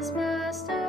Christmas